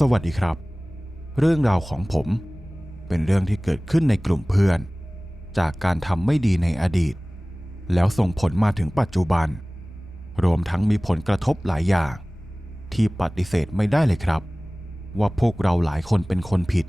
สวัสดีครับ เรื่องราวของผมเป็นเรื่องที่เกิดขึ้นในกลุ่มเพื่อน จากการทำไม่ดีในอดีต แล้วส่งผลมาถึงปัจจุบัน รวมทั้งมีผลกระทบหลายอย่าง ที่ปฏิเสธไม่ได้เลยครับ ว่าพวกเราหลายคนเป็นคนผิด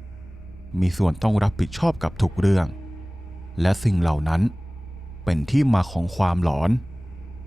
มีส่วนต้องรับผิดชอบกับทุกเรื่อง และสิ่งเหล่านั้น เป็นที่มาของความหลอน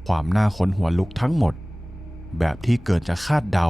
ความน่าขนหัวลุกทั้งหมด แบบที่เกินจะคาดเดา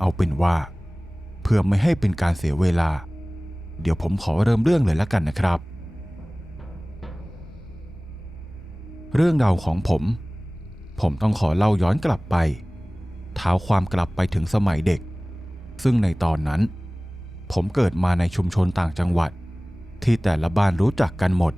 เอาเป็นว่า เพื่อไม่ให้เป็นการเสียเวลา เดี๋ยวผมขอเริ่มเรื่องเลยละกันนะครับ เรื่องราวของผม ผมต้องขอเล่าย้อนกลับไปเท้าความกลับไปถึงสมัยเด็ก ซึ่งในตอนนั้น ผมเกิดมาในชุมชนต่างจังหวัด ที่แต่ละบ้านรู้จักกันหมด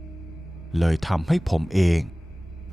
เลยทำให้ผมเอง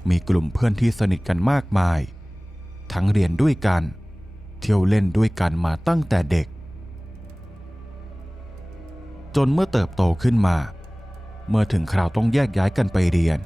มีกลุ่มเพื่อนที่สนิทกันมากมาย ทั้งเรียนด้วยกัน เที่ยวเล่นด้วยกันมาตั้งแต่เด็ก จนเมื่อเติบโตขึ้นมา เมื่อถึงคราวต้องแยกย้ายกันไปเรียน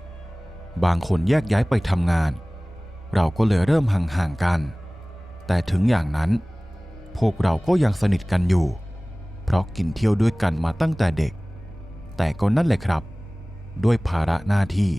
บางคนแยกย้ายไปทำงาน เราก็เลยเริ่มห่างๆกัน แต่ถึงอย่างนั้น พวกเราก็ยังสนิทกันอยู่ เพราะกินเที่ยวด้วยกันมาตั้งแต่เด็ก แต่ก็นั่นแหละครับ ด้วยภาระหน้าที่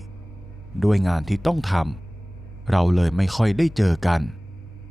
ด้วยงานที่ต้องทำเราเลยไม่ค่อยได้เจอกัน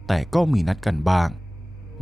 แต่ก็มีนัดกันบ้าง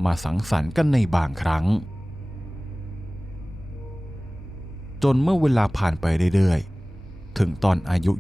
มาสังสรรค์กันในบางครั้ง จนเมื่อเวลาผ่านไปเรื่อยๆ ถึงตอนอายุ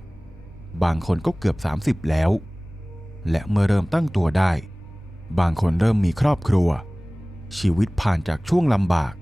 25-26 บางคนก็เกือบ 30 แล้ว และเมื่อเริ่มตั้งตัวได้ บางคนเริ่มมีครอบครัว ชีวิตผ่านจากช่วงลำบาก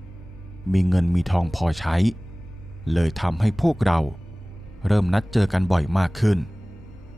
มีเงินมีทองพอใช้ เลยทำให้พวกเรา เริ่มนัดเจอกันบ่อยมากขึ้น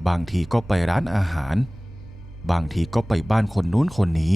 บางทีก็ไปร้านอาหาร บางทีก็ไปบ้านคนนู้นคนนี้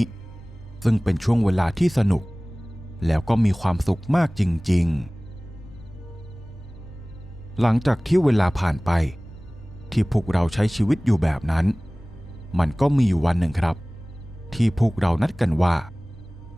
ซึ่งเป็นช่วงเวลาที่สนุก แล้วก็มีความสุขมากจริง ๆ หลังจากที่เวลาผ่านไป ที่พวกเราใช้ชีวิตอยู่แบบนั้น มันก็มีอยู่วันหนึ่งครับ ที่พวกเรานัดกันว่า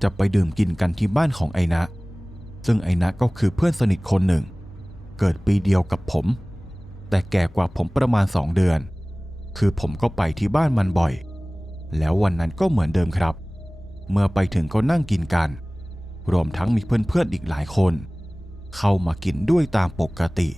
จะไปดื่มกินกันที่บ้านของไอนะ ซึ่งไอนะก็คือเพื่อนสนิทคนหนึ่ง เกิดปีเดียวกับผม แต่แก่กว่าผมประมาณสองเดือน คือผมก็ไปที่บ้านมันบ่อย แล้ววันนั้นก็เหมือนเดิมครับ เมื่อไปถึงก็นั่งกินกัน รวมทั้งมีเพื่อนๆอีกหลายคน เข้ามากินด้วยตามปกติ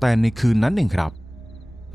แต่ในคืนนั้นเองครับ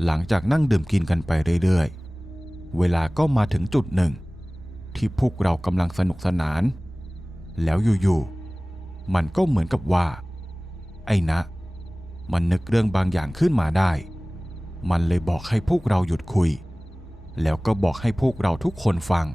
หลังจากนั่งดื่มกินกันไปเรื่อยๆ เวลาก็มาถึงจุดหนึ่ง ที่พวกเรากำลังสนุกสนาน แล้วอยู่ๆ มันก็เหมือนกับว่า ไอ้นะ มันนึกเรื่องบางอย่างขึ้นมาได้ มันเลยบอกให้พวกเราหยุดคุย แล้วก็บอกให้พวกเราทุกคนฟัง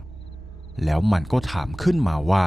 แล้วมันก็ถามขึ้นมาว่า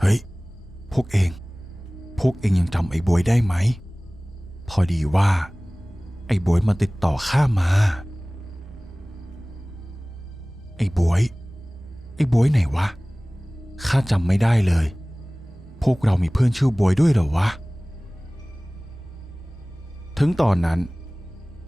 เฮ้ย พวกเอง พวกเองยังจำไอ้บวยได้ไหม พอดีว่า ไอ้บวยมาติดต่อข้ามา ไอ้บวย ไอ้บวยไหนวะ ข้าจำไม่ได้เลย พวกเรามีเพื่อนชื่อบวยด้วยเหรอวะ ถึงตอนนั้น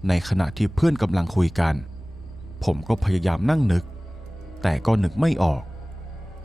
ในขณะที่เพื่อนกำลังคุยกัน ผมก็พยายามนั่งนึก แต่ก็นึกไม่ออก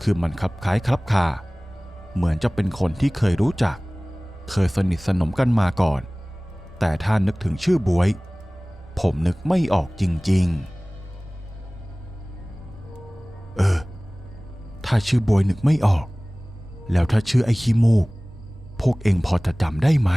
คือมันคลับคล้ายคลับคา เหมือนจะเป็นคนที่เคยรู้จัก เคยสนิทสนมกันมาก่อน แต่ถ้านึกถึงชื่อบวย ผมนึกไม่ออกจริง ๆ เออ ถ้าชื่อบวยนึกไม่ออก แล้วถ้าชื่อไอ้ขี้มูก พวกเองพอจะจำได้ไหม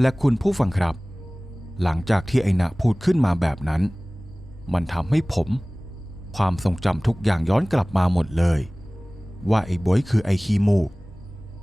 และคุณผู้ฟังครับ หลังจากที่ไอนะพูดขึ้นมาแบบนั้น มันทำให้ผม ความทรงจำทุกอย่างย้อนกลับมาหมดเลย ว่าไอ้บอยคือไอ้ขี้มูก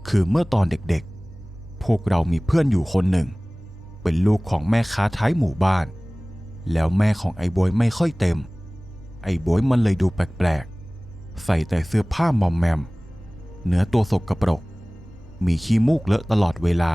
คือเมื่อตอนเด็กๆ พวกเรามีเพื่อนอยู่คนหนึ่ง เป็นลูกของแม่ค้าท้ายหมู่บ้าน แล้วแม่ของไอ้บอยไม่ค่อยเต็ม ไอ้บอยมันเลยดูแปลกๆ ใส่แต่เสื้อผ้ามอมแมม เนื้อตัวสกปรก มีขี้มูกเลอะตลอดเวลา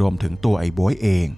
รวมถึงตัวไอ้บอยเอง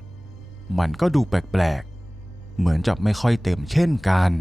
มันก็ดูแปลกๆ เหมือนจะไม่ค่อยเต็มเช่นกัน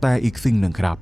แต่อีกสิ่งหนึ่งครับ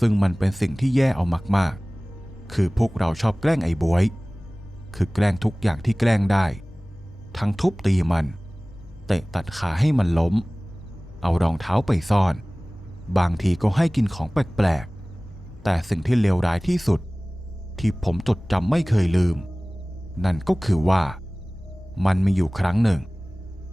ซึ่งมันเป็นสิ่งที่แย่เอามากๆ คือพวกเราชอบแกล้งไอ้บวย คือแกล้งทุกอย่างที่แกล้งได้ ทั้งทุบตีมัน เตะตัดขาให้มันล้ม เอารองเท้าไปซ่อน บางทีก็ให้กินของแปลกๆ แต่สิ่งที่เลวร้ายที่สุด ที่ผมจดจำไม่เคยลืมนั่นก็คือว่า มันมีอยู่ครั้งหนึ่ง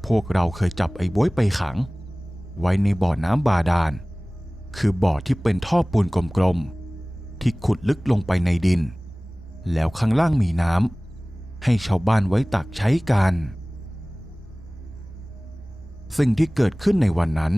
พวกเราเคยจับไอ้บวยไปขัง ไว้ในบ่อน้ำบาดาล คือบ่อที่เป็นท่อปูนกลมๆ ที่ขุดลึกลงไปในดิน แล้วข้างล่างมีน้ำให้ชาวบ้านไว้ตักใช้กัน สิ่งที่เกิดขึ้นในวันนั้น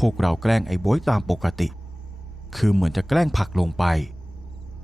พวกเราแกล้งไอ้บวยตามปกติ คือเหมือนจะแกล้งผลักลงไป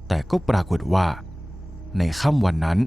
แต่ก็ปรากฏว่า ในค่ำวันนั้น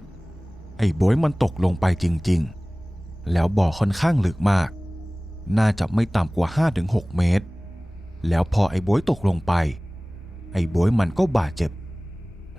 ไอ้บวยมันตกลงไปจริงๆ แล้วบ่อค่อนข้างลึกมาก น่าจะไม่ต่ำกว่า 5-6 เมตร แล้วพอไอ้บวยตกลงไป ไอ้บวยมันก็บาดเจ็บ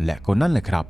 และก็นั่นแหละครับ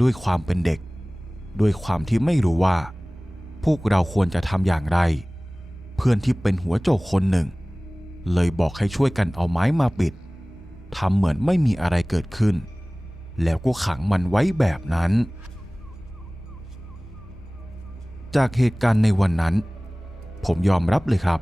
ด้วยความเป็นเด็ก ด้วยความที่ไม่รู้ว่า พวกเราควรจะทำอย่างไร เพื่อนที่เป็นหัวโจกคนหนึ่ง เลยบอกให้ช่วยกันเอาไม้มาปิดทำเหมือนไม่มีอะไรเกิดขึ้น แล้วก็ขังมันไว้แบบนั้น จากเหตุการณ์ในวันนั้น ผมยอมรับเลยครับ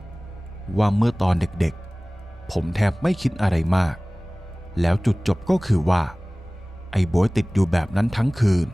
ว่าเมื่อตอนเด็กๆ ผมแทบไม่คิดอะไรมาก แล้วจุดจบก็คือว่า ไอ้บอยติดอยู่แบบนั้นทั้งคืน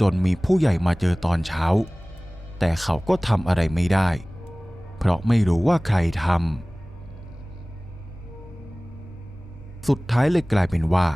จนมีผู้ใหญ่มาเจอตอนเช้า แต่เขาก็ทำอะไรไม่ได้ เพราะไม่รู้ว่าใครทำสุดท้ายเลยกลายเป็นว่า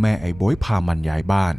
แม่ไอ้บอยพามันย้ายบ้าน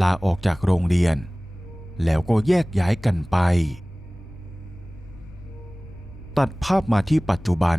ลาออกจากโรงเรียน แล้วก็แยกย้ายกันไป ตัดภาพมาที่ปัจจุบัน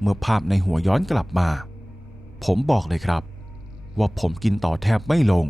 เมื่อภาพในหัวย้อนกลับมา ผมบอกเลยครับ ว่าผมกินต่อแทบไม่ลง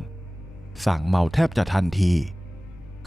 สั่งเมาแทบจะทันที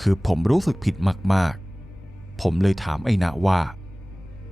คือผมรู้สึกผิดมากๆ ผมเลยถามไอ้นะว่า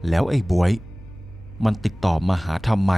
แล้วไอ้บวย มันติดต่อมาหาทำไม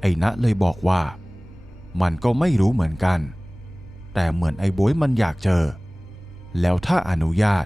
ไอ้นะเลยบอกว่า มันก็ไม่รู้เหมือนกัน แต่เหมือนไอ้บวยมันอยากเจอ แล้วถ้าอนุญาต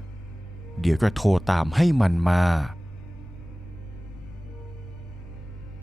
เดี๋ยวจะโทรตามให้มันมา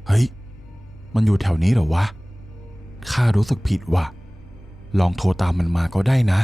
เฮ้ย มันอยู่แถวนี้เหรอวะ ข้ารู้สึกผิดว่ะ ลองโทรตามมันมาก็ได้นะ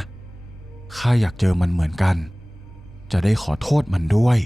ข้าอยากเจอมันเหมือนกัน จะได้ขอโทษมันด้วย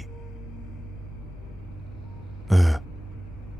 เออ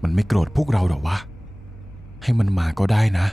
มันไม่โกรธพวกเราหรอวะ ให้มันมาก็ได้นะ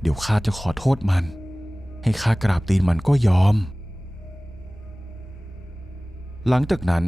เดี๋ยวข้าจะขอโทษมัน ให้ข้ากราบตีนมันก็ยอม หลังจากนั้น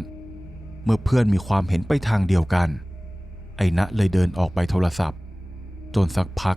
เมื่อเพื่อนมีความเห็นไปทางเดียวกัน ไอ้ณะเลยเดินออกไปโทรศัพท์ จนสักพัก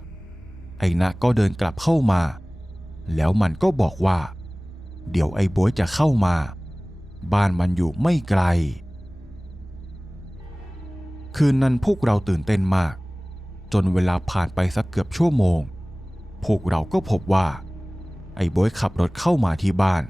ไอ้ณะก็เดินกลับเข้ามา แล้วมันก็บอกว่า เดี๋ยวไอ้โบยจะเข้ามา บ้านมันอยู่ไม่ไกล คืนนั้นพวกเราตื่นเต้นมาก จนเวลาผ่านไปสักเกือบชั่วโมง พวกเราก็พบว่า ไอ้โบยขับรถเข้ามาที่บ้าน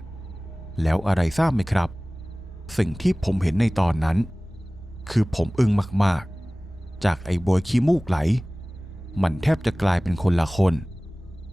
แล้วอะไรทราบไหมครับ สิ่งที่ผมเห็นในตอนนั้น คือผมอึ้งมากๆ จากไอ้โบยขี้มูกไหล มันแทบจะกลายเป็นคนละคน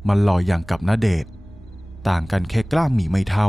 มันลอยอย่างกับนาเดชต่างกันแค่กล้ามมีไม่เท่า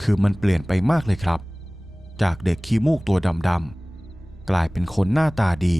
คือมันเปลี่ยนไปมากเลยครับ จากเด็กขี้มูกตัวดำๆกลายเป็นคนหน้าตาดี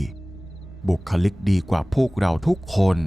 บุคลิกดีกว่าพวกเราทุกคน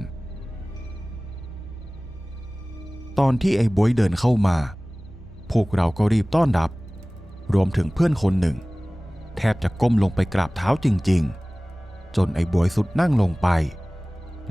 ตอนที่ไอ้บวยเดินเข้ามา พวกเราก็รีบต้อนรับ รวมถึงเพื่อนคนหนึ่ง แทบจะก้มลงไปกราบเท้าจริง ๆ จนไอ้บวยสุดนั่งลงไป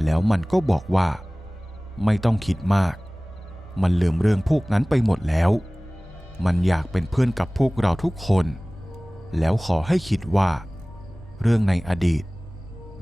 แล้วมันก็บอกว่า ไม่ต้องคิดมาก มันลืมเรื่องพวกนั้นไปหมดแล้ว มันอยากเป็นเพื่อนกับพวกเราทุกคน แล้วขอให้คิดว่า เรื่องในอดีต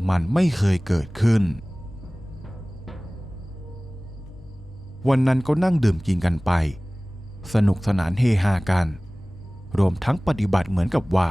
มันไม่เคยเกิดขึ้น วันนั้นก็นั่งดื่มกินกันไปสนุกสนานเฮฮากัน รวมทั้งปฏิบัติเหมือนกับว่า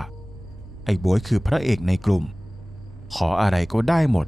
ไอ้บวยคือพระเอกในกลุ่ม ขออะไรก็ได้หมด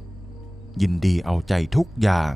ยินดีเอาใจทุกอย่าง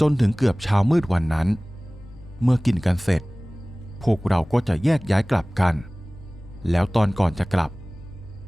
จนถึงเกือบเช้ามืดวันนั้น เมื่อกินกันเสร็จ พวกเราก็จะแยกย้ายกลับกัน แล้วตอนก่อนจะกลับ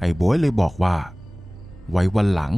ไอ้บวยเลยบอกว่า ไว้วันหลัง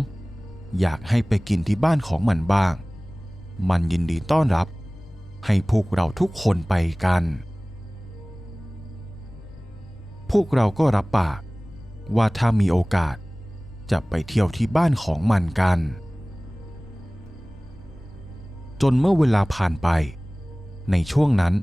อยากให้ไปกินที่บ้านของมันบ้าง มันยินดีต้อนรับ ให้พวกเราทุกคนไปกัน พวกเราก็รับปาก ว่าถ้ามีโอกาส จะไปเที่ยวที่บ้านของมันกัน จนเมื่อเวลาผ่านไป ในช่วงนั้น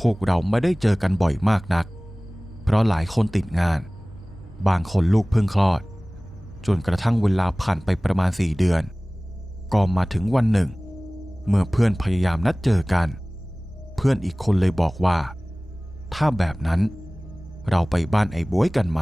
พวกเราไม่ได้เจอกันบ่อยมากนัก เพราะหลายคนติดงาน บางคนลูกเพิ่งคลอด จนกระทั่งเวลาผ่านไปประมาณสี่เดือน ก็มาถึงวันหนึ่ง เมื่อเพื่อนพยายามนัดเจอกัน เพื่อนอีกคนเลยบอกว่า ถ้าแบบนั้นเเราไปบ้านไอ้บวยกันไหม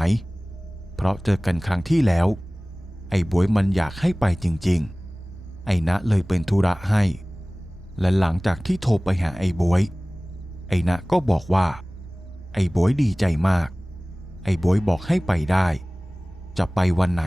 เพราะเจอกันครั้งที่แล้ว ไอ้บวยมันอยากให้ไปจริงๆ ไอ้ณเลยเป็นธุระให้ และหลังจากที่โทรไปหาไอ้บวย ไอ้ณก็บอกว่า ไอ้บวยดีใจมาก ไอ้บวยบอกให้ไปได้ จะไปวันไหน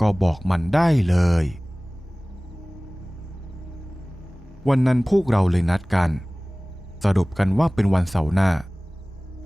ก็บอกมันได้เลย วันนั้นพวกเราเลยนัดกัน สรุปกันว่าเป็นวันเสาร์หน้า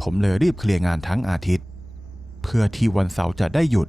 ผมเลยรีบเคลียร์งานทั้งอาทิตย์ เพื่อที่วันเสาร์จะได้หยุด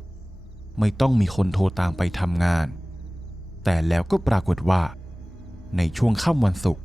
ไม่ต้องมีคนโทรตามไปทำงาน แต่แล้วก็ปรากฏว่า ในช่วงค่ำวันศุกร์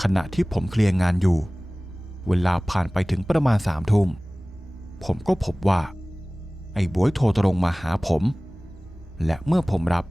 ขณะที่ผมเคลียร์งานอยู่ เวลาผ่านไปถึงประมาณสามทุ่ม ผมก็พบว่า ไอ้บวยโทรตรงมาหาผม และเมื่อผมรับ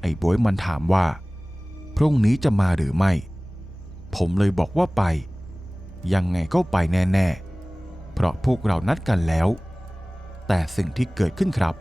ไอ้บวยมันถามว่า พรุ่งนี้จะมาหรือไม่ ผมเลยบอกว่าไป ยังไงก็ไปแน่ ๆ เพราะพวกเรานัดกันแล้ว แต่สิ่งที่เกิดขึ้นครับ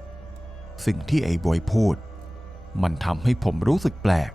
สิ่งที่ไอ้บวยพูด มันทำให้ผมรู้สึกแปลก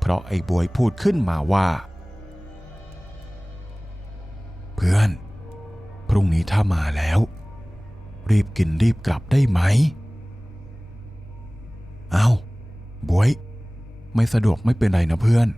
เพราะไอ้บวยพูดขึ้นมาว่า เพื่อน พรุ่งนี้ถ้ามาแล้ว รีบกินรีบกลับได้ไหม เอาบวย ไม่สะดวกไม่เป็นไรนะเพื่อน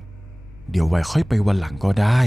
เดี๋ยวไว้ค่อยไปวันหลังก็ได้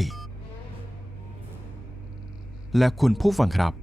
และคุณผู้ฟังครับ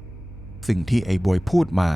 สิ่งที่ไอ้บวยพูดมา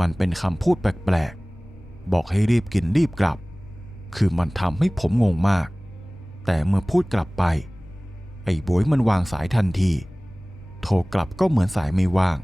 มันเป็นคำพูดแปลกๆ บอกให้รีบกินรีบกลับ คือมันทำให้ผมงงมาก แต่เมื่อพูดกลับไป ไอ้บวยมันวางสายทันที โทรกลับก็เหมือนสายไม่ว่าง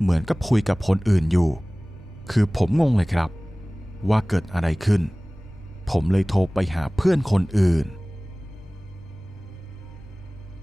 เหมือนกับคุยกับคนอื่นอยู่ คือผมงงเลยครับ ว่าเกิดอะไรขึ้น ผมเลยโทรไปหาเพื่อนคนอื่น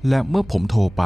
และเมื่อผมโทรไป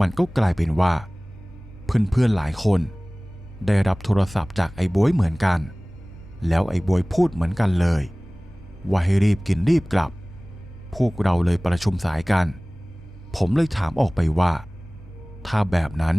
มันก็กลายเป็นว่า เพื่อนๆหลายคน ได้รับโทรศัพท์จากไอ้บวยเหมือนกัน แล้วไอ้บวยพูดเหมือนกันเลย ว่าให้รีบกินรีบกลับ พวกเราเลยประชุมสายกัน ผมเลยถามออกไปว่า ถ้าแบบนั้น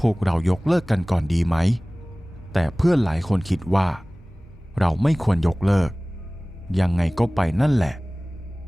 พวกเรายกเลิกกันก่อนดีไหม แต่เพื่อนหลายคนคิดว่า เราไม่ควรยกเลิก ยังไงก็ไปนั่นแหละ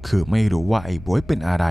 คือไม่รู้ว่าไอ้บวยเป็นอะไร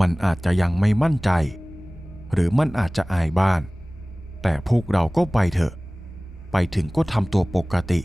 มันอาจจะยังไม่มั่นใจ หรือมันอาจจะอายบ้าน แต่พวกเราก็ไปเถอะ ไปถึงก็ทำตัวปกติ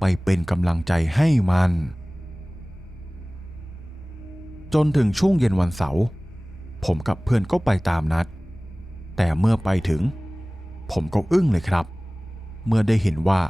ไปเป็นกำลังใจให้มัน จนถึงช่วงเย็นวันเสาร์ผมกับเพื่อนก็ไปตามนัด แต่เมื่อไปถึง ผมก็อึ้งเลยครับ เมื่อได้เห็นว่า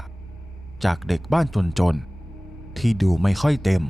จากเด็กบ้านจนๆที่ดูไม่ค่อยเต็ม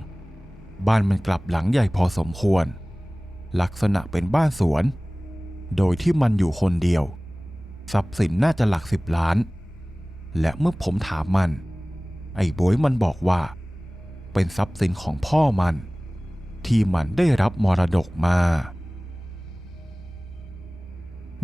บ้านมันกลับหลังใหญ่พอสมควร ลักษณะเป็นบ้านสวน โดยที่มันอยู่คนเดียว ทรัพย์สินน่าจะหลักสิบล้าน และเมื่อผมถามมัน ไอ้บวยมันบอกว่า เป็นทรัพย์สินของพ่อมัน ที่มันได้รับมรดกมา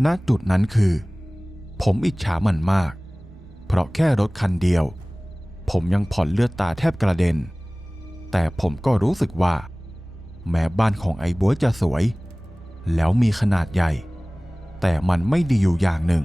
ณจุดนั้นคือ ผมอิจฉามันมาก เพราะแค่รถคันเดียว ผมยังผ่อนเลือดตาแทบกระเด็น แต่ผมก็รู้สึกว่า แม้บ้านของไอ้บัวจะสวย แล้วมีขนาดใหญ่ แต่มันไม่ดีอยู่อย่างหนึ่ง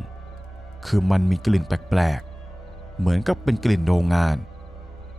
คือมันมีกลิ่นแปลกๆ เหมือนกับเป็นกลิ่นโรงงาน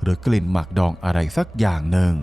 หรือกลิ่นหมักดองอะไรสักอย่างหนึ่ง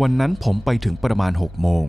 วันนั้นผมไปถึงประมาณหกโมง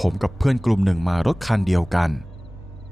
ผมกับเพื่อนกลุ่มหนึ่งมารถคันเดียวกัน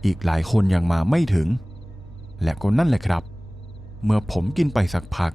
อีกหลายคนยังมาไม่ถึง และก็นั่นแหละครับ เมื่อผมกินไปสักพัก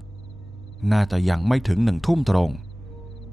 น่าจะยังไม่ถึงหนึ่งทุ่มตรง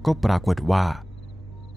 ก็ปรากฏว่า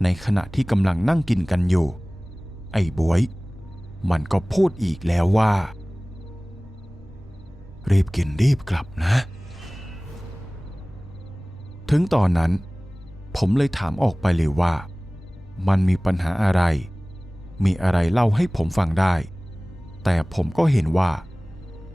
ในขณะที่กำลังนั่งกินกันอยู่ ไอ้บวย มันก็พูดอีกแล้วว่า รีบกินรีบกลับนะ ถึงตอนนั้น ผมเลยถามออกไปเลยว่า มันมีปัญหาอะไร มีอะไรเล่าให้ผมฟังได้ แต่ผมก็เห็นว่า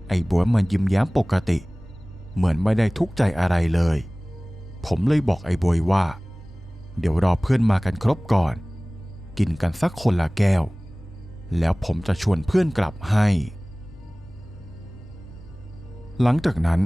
ไอ้บวยมันยิ้มแย้มปกติ เหมือนไม่ได้ทุกข์ใจอะไรเลยผมเลยบอกไอ้บวยว่า เดี๋ยวรอเพื่อนมากันครบก่อน กินกันสักคนละแก้ว แล้วผมจะชวนเพื่อนกลับให้ หลังจากนั้น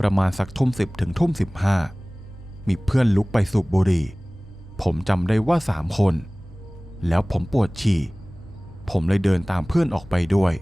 ประมาณสักทุ่มสิบถึงทุ่มสิบห้ามีเพื่อนลุกไปสูบบุหรี่ ผมจำได้ว่าสามคน แล้วผมปวดฉี่ ผมเลยเดินตามเพื่อนออกไปด้วย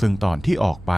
ซึ่งตอนที่ออกไป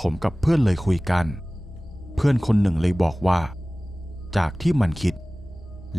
ผมกับเพื่อนเลยคุยกัน เพื่อนคนหนึ่งเลยบอกว่า จากที่มันคิด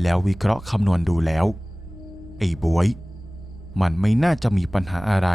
แล้ววิเคราะห์คำนวณดูแล้ว ไอ้บวย มันไม่น่าจะมีปัญหาอะไร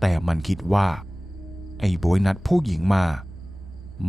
แต่มันคิดว่า ไอ้บวยนัดผู้หญิงมา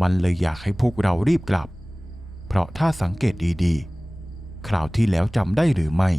มันเลยอยากให้พวกเรารีบกลับ เพราะถ้าสังเกตดีๆ คราวที่แล้วจำได้หรือไม่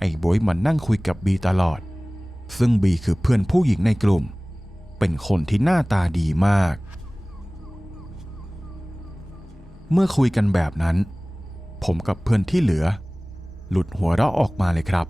ไอ้บวยมันนั่งคุยกับบีตลอด ซึ่งบีคือเพื่อนผู้หญิงในกลุ่ม เป็นคนที่หน้าตาดีมาก เมื่อคุยกันแบบนั้น ผมกับเพื่อนที่เหลือ หลุดหัวเราะออกมาเลยครับ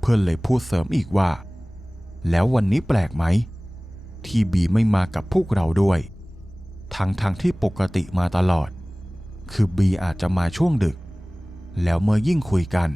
เพื่อนเลยพูดเสริมอีกว่า แล้ววันนี้แปลกไหม ที่บีไม่มากับพวกเราด้วย ทั้งทางที่ปกติมาตลอด คือบีอาจจะมาช่วงดึก แล้วเมื่อยิ่งคุยกัน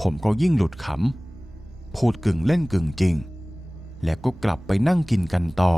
ผมก็ยิ่งหลุดขำพูดกึ่งเล่นกึ่งจริง และก็กลับไปนั่งกินกันต่อ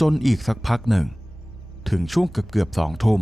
จนอีกสักพักหนึ่ง ถึงช่วงเกือบเกือบสองทุ่ม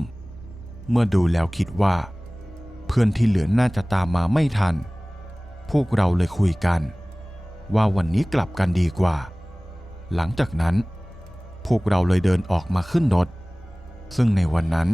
เมื่อดูแล้วคิดว่า เพื่อนที่เหลือน่าจะตามมาไม่ทัน พวกเราเลยคุยกัน ว่าวันนี้กลับกันดีกว่า หลังจากนั้น พวกเราเลยเดินออกมาขึ้นรถ ซึ่งในวันนั้น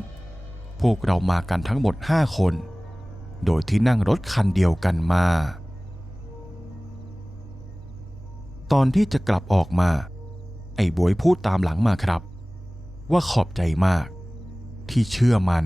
พวกเรามากันทั้งหมดห้าคน โดยที่นั่งรถคันเดียวกันมา ตอนที่จะกลับออกมาไอ้บวยพูดตามหลังมาครับ ว่าขอบใจมาก ที่เชื่อมัน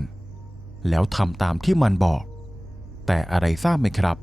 แล้วทำตามที่มันบอก แต่อะไรทราบไหมครับ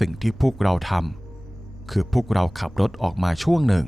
สิ่งที่พวกเราทำคือพวกเราขับรถออกมาช่วงหนึ่ง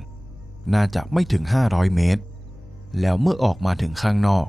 น่าจะไม่ถึง 500 เมตร แล้วเมื่อออกมาถึงข้างนอก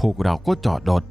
พวกเราก็จอดรถ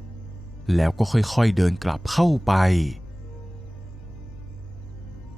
แล้วก็ค่อยๆเดินกลับเข้าไป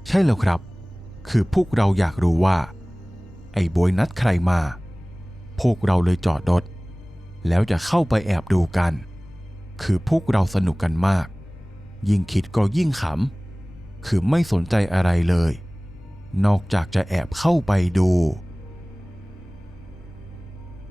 ใช่แล้วครับ คือพวกเราอยากรู้ว่า ไอ้บอยนัดใครมา พวกเราเลยจอดรถ แล้วจะเข้าไปแอบดูกัน คือพวกเราสนุกกันมาก ยิ่งคิดก็ยิ่งขำ คือไม่สนใจอะไรเลย นอกจากจะแอบเข้าไปดู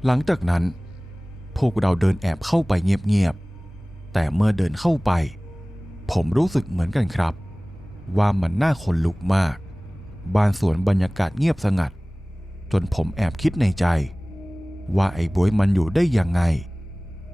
หลังจากนั้น พวกเราเดินแอบเข้าไปเงียบๆ แต่เมื่อเดินเข้าไป ผมรู้สึกเหมือนกันครับ ว่ามันน่าขนลุกมากบ้านสวนบรรยากาศเงียบสงัด จนผมแอบคิดในใจ ว่าไอ้บวยมันอยู่ได้ยังไง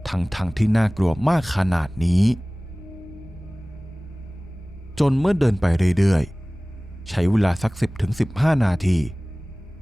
ทั้งทงๆที่น่ากลัวมากขนาดนี้ จนเมื่อเดินไปเรื่อยๆ ใช้เวลาสัก 10ถึง15 นาที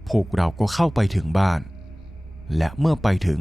พวกเราก็เข้าไปถึงบ้าน และเมื่อไปถึง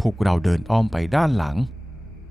พวกเราเดินอ้อมไปด้านหลัง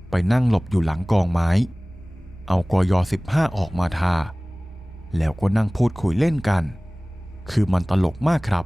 ไปนั่งหลบอยู่หลังกองไม้ เอากอยอ15 ออกมาทา แล้วก็นั่งพูดคุยเล่นกัน คือมันตลกมากครับ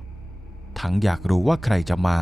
ทั้งอยากรู้ว่าใครจะมา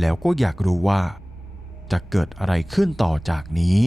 แล้วก็อยากรู้ว่า จะเกิดอะไรขึ้นต่อจากนี้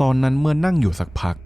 ตอนนั้นเมื่อนั่งอยู่สักพัก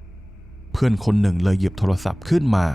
เพื่อนคนหนึ่งเลยหยิบโทรศัพท์ขึ้นมา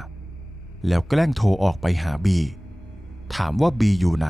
แล้วแกล้งโทรออกไปหาบี ถามว่าบีอยู่ไหน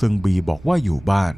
ซึ่งบีบอกว่าอยู่บ้าน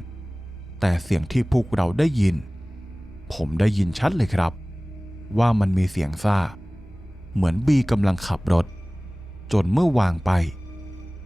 แต่เสียงที่พวกเราได้ยิน ผมได้ยินชัดเลยครับ ว่ามันมีเสียงซ่าเหมือนบีกำลังขับรถ จนเมื่อวางไป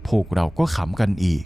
พวกเราก็ขำกันอีก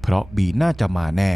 เพราะบีน่าจะมาแน่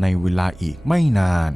ในเวลาอีกไม่นาน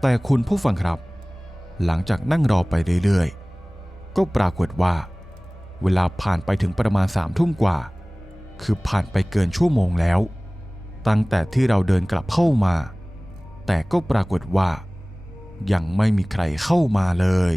แต่คุณผู้ฟังครับ หลังจากนั่งรอไปเรื่อยๆ ก็ปรากฏว่า เวลาผ่านไปถึงประมาณสามทุ่มกว่า คือผ่านไปเกินชั่วโมงแล้ว ตั้งแต่ที่เราเดินกลับเข้ามา แต่ก็ปรากฏว่ายังไม่มีใครเข้ามาเลย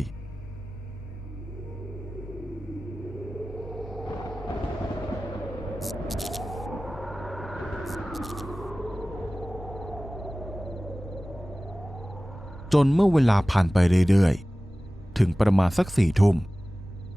จนเมื่อเวลาผ่านไปเรื่อยๆ ถึงประมาณสักสี่ทุ่ม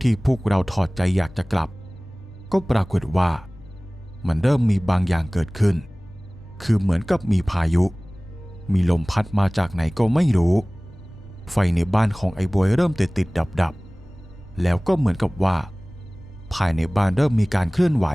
ที่พวกเราถอดใจอยากจะกลับ ก็ปรากฏว่า มันเริ่มมีบางอย่างเกิดขึ้น คือเหมือนกับมีพายุ มีลมพัดมาจากไหนก็ไม่รู้ ไฟในบ้านของไอ้บอยเริ่มติดติดดับดับแล้วก็เหมือนกับว่า ภายในบ้านเริ่มมีการเคลื่อนไหว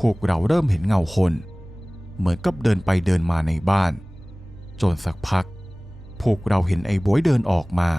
พวกเราเริ่มเห็นเงาคน เหมือนกับเดินไปเดินมาในบ้าน จนสักพัก พวกเราเห็นไอ้บวยเดินออกมา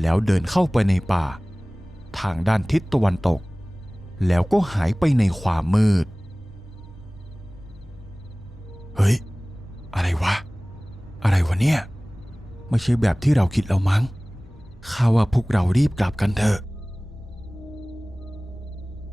แล้วเดินเข้าไปในป่า ทางด้านทิศตะวันตก แล้วก็หายไปในความมืด เฮ้ย อะไรวะ อะไรวะเนี่ย ไม่ใช่แบบที่เราคิดแล้วมั้งข้าว่าพวกเรารีบกลับกันเถอะ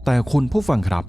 แต่คุณผู้ฟังครับ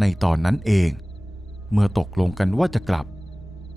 ในตอนนั้นเอง เมื่อตกลงกันว่าจะกลับ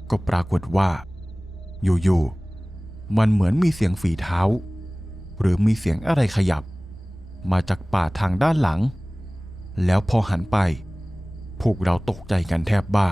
ก็ปรากฏว่า อยู่ๆ มันเหมือนมีเสียงฝีเท้า หรือมีเสียงอะไรขยับ มาจากป่าทางด้านหลัง แล้วพอหันไป พวกเราตกใจกันแทบบ้า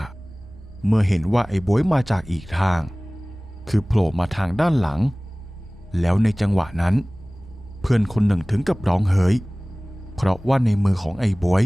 เมื่อเห็นว่าไอ้บวยมาจากอีกทาง คือโผล่มาทางด้านหลัง แล้วในจังหวะนั้น เพื่อนคนหนึ่งถึงกับร้องเฮ้ยเพราะว่าในมือของไอ้บวย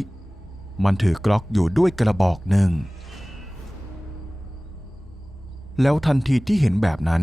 มันถือกล็อกอยู่ด้วยกระบอกหนึ่งแล้วทันทีที่เห็นแบบนั้น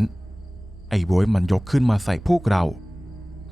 ไอ้บวยมันยกขึ้นมาใส่พวกเรา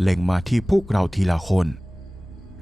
เล็งมาที่พวกเราทีละคน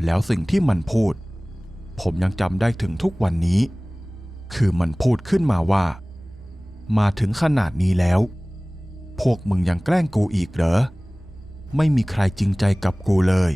แล้วสิ่งที่มันพูด ผมยังจำได้ถึงทุกวันนี้ คือมันพูดขึ้นมาว่า มาถึงขนาดนี้แล้ว พวกมึงยังแกล้งกูอีกเหรอ ไม่มีใครจริงใจกับกูเลย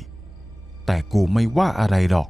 แต่กูไม่ว่าอะไรหรอก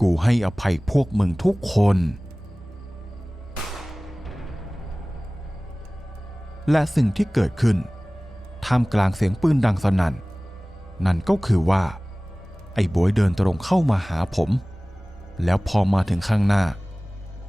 กูให้อภัยพวกมึงทุกคนและสิ่งที่เกิดขึ้น ท่ามกลางเสียงปืนดังสนั่น นั่นก็คือว่า ไอ้บวยเดินตรงเข้ามาหาผม แล้วพอมาถึงข้างหน้า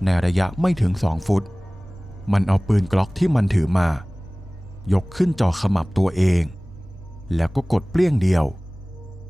ในระยะไม่ถึงสองฟุต มันเอาปืนกล็อกที่มันถือมา ยกขึ้นจ่อขมับตัวเอง แล้วก็กดเปรี้ยงเดียว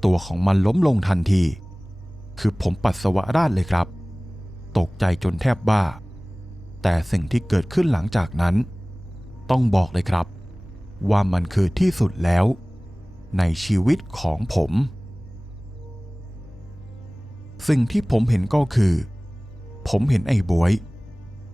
ตัวของมันล้มลงทันที คือผมปัสสาวะราดเลยครับ ตกใจจนแทบบ้า แต่สิ่งที่เกิดขึ้นหลังจากนั้น ต้องบอกเลยครับ ว่ามันคือที่สุดแล้ว ในชีวิตของผม สิ่งที่ผมเห็นก็คือ ผมเห็นไอ้บวย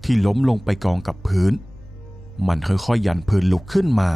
ที่ล้มลงไปกองกับพื้น มันค่อยๆยันพื้นลุกขึ้นมา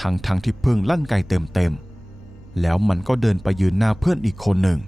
ทั้งทั้งที่เพิ่งลั่นไกเต็มๆแล้วมันก็เดินไปยืนหน้าเพื่อนอีกคนหนึ่ง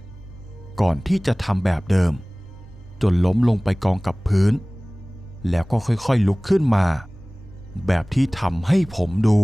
ก่อนที่จะทำแบบเดิม จนล้มลงไปกองกับพื้น แล้วก็ค่อยๆลุกขึ้นมา แบบที่ทำให้ผมดู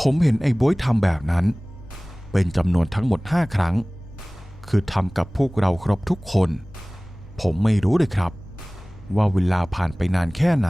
ผมเห็นไอ้บวยทำแบบนั้น เป็นจำนวนทั้งหมดห้าครั้ง คือทำกับพวกเราครบทุกคน ผมไม่รู้เลยครับ ว่าเวลาผ่านไปนานแค่ไหน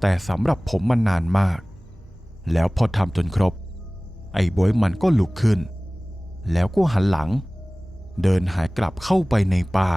แต่สำหรับผมมันนานมาก แล้วพอทำจนครบ ไอ้บวยมันก็ลุกขึ้น แล้วก็หันหลัง เดินหายกลับเข้าไปในป่า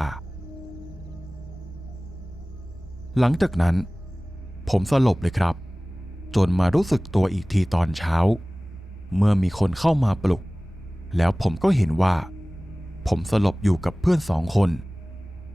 หลังจากนั้น ผมสลบเลยครับ จนมารู้สึกตัวอีกทีตอนเช้า เมื่อมีคนเข้ามาปลุก แล้วผมก็เห็นว่า ผมสลบอยู่กับเพื่อนสองคน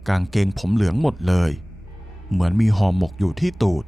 กางเกงผมเหลืองหมดเลย เหมือนมีห่อหมกอยู่ที่ตูด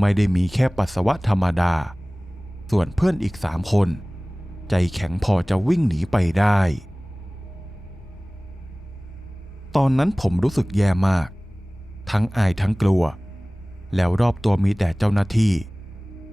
ไม่ได้มีแค่ปัสสาวะธรรมดา ส่วนเพื่อนอีกสามคน ใจแข็งพอจะวิ่งหนีไปได้ ตอนนั้นผมรู้สึกแย่มาก ทั้งอายทั้งกลัว แล้วรอบตัวมีแต่เจ้าหน้าที่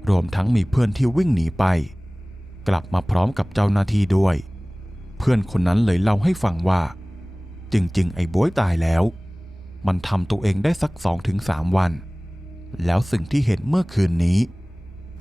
รวมทั้งมีเพื่อนที่วิ่งหนีไป กลับมาพร้อมกับเจ้าหน้าที่ด้วย เพื่อนคนนั้นเลยเล่าให้ฟังว่า จริง ๆ ไอ้บวยตายแล้ว มันทำตัวเองได้สักสองถึงสามวัน แล้วสิ่งที่เห็นเมื่อคืนนี้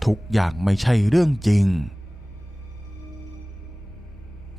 ทุกอย่างไม่ใช่เรื่องจริง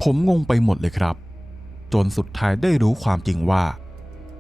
ผมงงไปหมดเลยครับ จนสุดท้ายได้รู้ความจริงว่า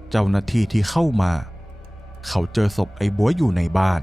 เจ้าหน้าที่ที่เข้ามา เขาเจอศพไอ้บัวอยู่ในบ้าน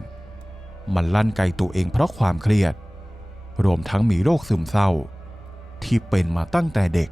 มันลั่นไกตัวเองเพราะความเครียด รวมทั้งมีโรคซึมเศร้า ที่เป็นมาตั้งแต่เด็ก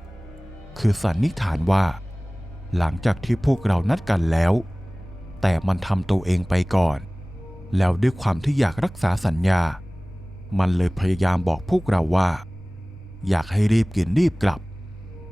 คือสันนิษฐานว่า หลังจากที่พวกเรานัดกันแล้ว แต่มันทำตัวเองไปก่อน แล้วด้วยความที่อยากรักษาสัญญา มันเลยพยายามบอกพวกเราว่า อยากให้รีบกินรีบกลับ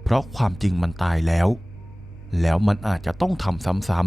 เพราะความจริงมันตายแล้ว แล้วมันอาจจะต้องทำซ้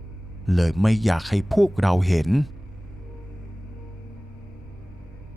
ำๆ เลยไม่อยากให้พวกเราเห็น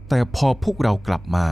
แต่พอพวกเรากลับมา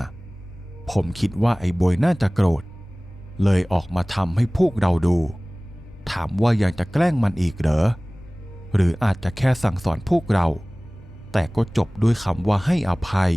ผมคิดว่าไอ้บอยน่าจะโกรธ เลยออกมาทำให้พวกเราดู ถามว่ายังจะแกล้งมันอีกเหรอ หรืออาจจะแค่สั่งสอนพวกเรา แต่ก็จบด้วยคำว่าให้อภัย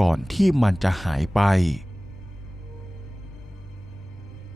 ก่อนที่มันจะหายไป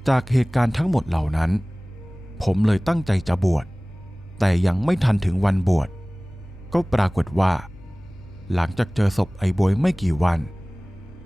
จากเหตุการณ์ทั้งหมดเหล่านั้น ผมเลยตั้งใจจะบวช แต่ยังไม่ทันถึงวันบวช ก็ปรากฏว่า หลังจากเจอศพไอ้บวยไม่กี่วัน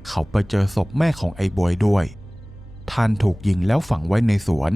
เขาไปเจอศพแม่ของไอ้บวยด้วย ท่านถูกยิงแล้วฝังไว้ในสวน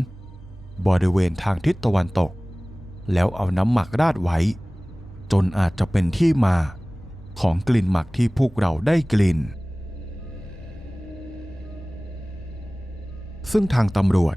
บริเวณทางทิศตะวันตก แล้วเอาน้ำหมักราดไว้ จนอาจจะเป็นที่มา ของกลิ่นหมักที่พวกเราได้กลิ่นซึ่งทางตำรวจ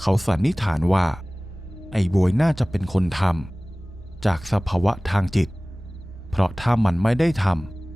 เขาสันนิษฐานว่า ไอ้บวยน่าจะเป็นคนทำจากสภาวะทางจิต เพราะถ้ามันไม่ได้ท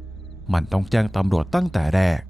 ำมันต้องแจ้งตำรวจตั้งแต่แรก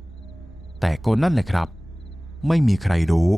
แต่ก็นั่นแหละครับ ไม่มีใครรู้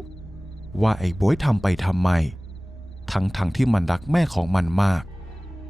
ว่าไอ้บวยทำไปทำไม ทั้งทั้งที่มันรักแม่ของมันมาก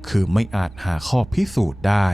คือไม่อาจหาข้อพิสูจน์ได้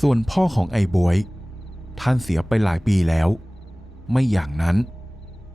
ส่วนพ่อของไอ้บวย ท่านเสียไปหลายปีแล้ว ไม่อย่างนั้น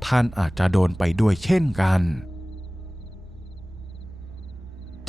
ท่านอาจจะโดนไปด้วยเช่นกัน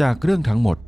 จากเรื่องทั้งหมด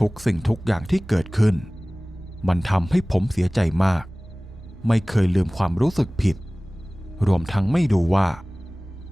ทุกสิ่งทุกอย่างที่เกิดขึ้น มันทำให้ผมเสียใจมาก ไม่เคยลืมความรู้สึกผิด รวมทั้งไม่ดูว่า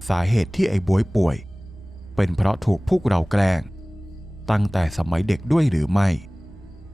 สาเหตุที่ไอ้บวยป่วย เป็นเพราะถูกพวกเราแกล้ง ตั้งแต่สมัยเด็กด้วยหรือไม่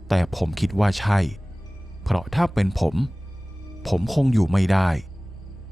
แต่ผมคิดว่าใช่ เพราะถ้าเป็นผม ผมคงอยู่ไม่ได้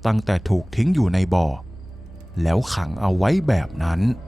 ตั้งแต่ถูกทิ้งอยู่ในบ่อ แล้วขังเอาไว้แบบนั้น「